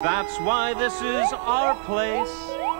That's why this is our place.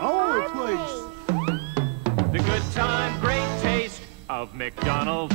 Oh, our place. The good time, great taste of McDonald's.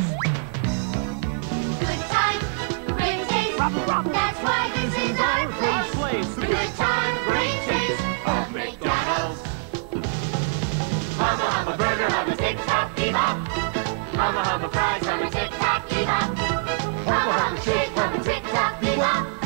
Good time, great taste. That's why this is our Our place. place. The good time, great taste of McDonald's. Humma humma burger, humma tick tock bebop. Humma humma fries, humma tick tock bebop. Humma humma shake, humma tick tock bebop.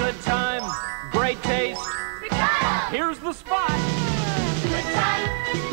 time,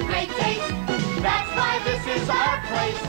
great taste. That's why this is our place.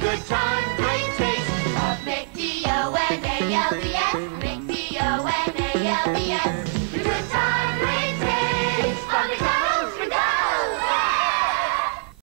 Good time, great taste. Of McDo and ALDS, McDo.